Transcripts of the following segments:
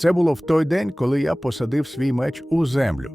Це було в той день, коли я посадив свій меч у землю.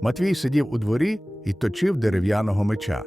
Матвій сидів у дворі і точив дерев'яного меча.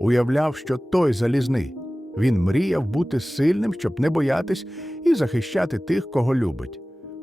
Уявляв, що той залізний. Він мріяв бути сильним, щоб не боятись і захищати тих, кого любить.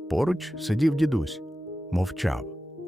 Поруч сидів дідусь, мовчав,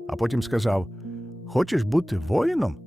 а потім сказав: Хочеш бути воїном?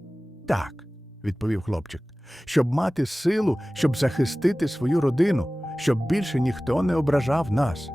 Так, відповів хлопчик, щоб мати силу, щоб захистити свою родину, щоб більше ніхто не ображав нас.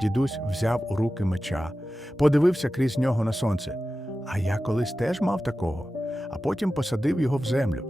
Дідусь взяв у руки меча, подивився крізь нього на сонце. А я колись теж мав такого, а потім посадив його в землю.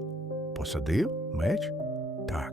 Посадив меч? Так.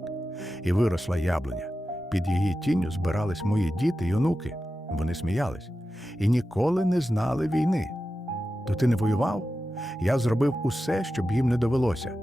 І виросла яблуня. Під її тінню збирались мої діти й онуки. Вони сміялись і ніколи не знали війни. То ти не воював? Я зробив усе, щоб їм не довелося,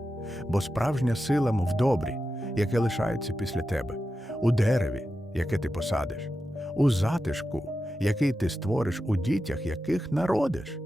бо справжня сила в добрі, яке лишається після тебе, у дереві, яке ти посадиш, у затишку, який ти створиш у дітях, яких народиш.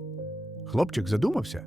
Хлопчик задумався,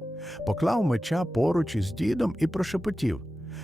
поклав меча поруч із дідом і прошепотів: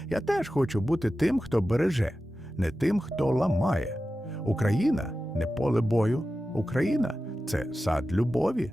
Я теж хочу бути тим, хто береже, не тим, хто ламає. Україна не поле бою, Україна це сад любові,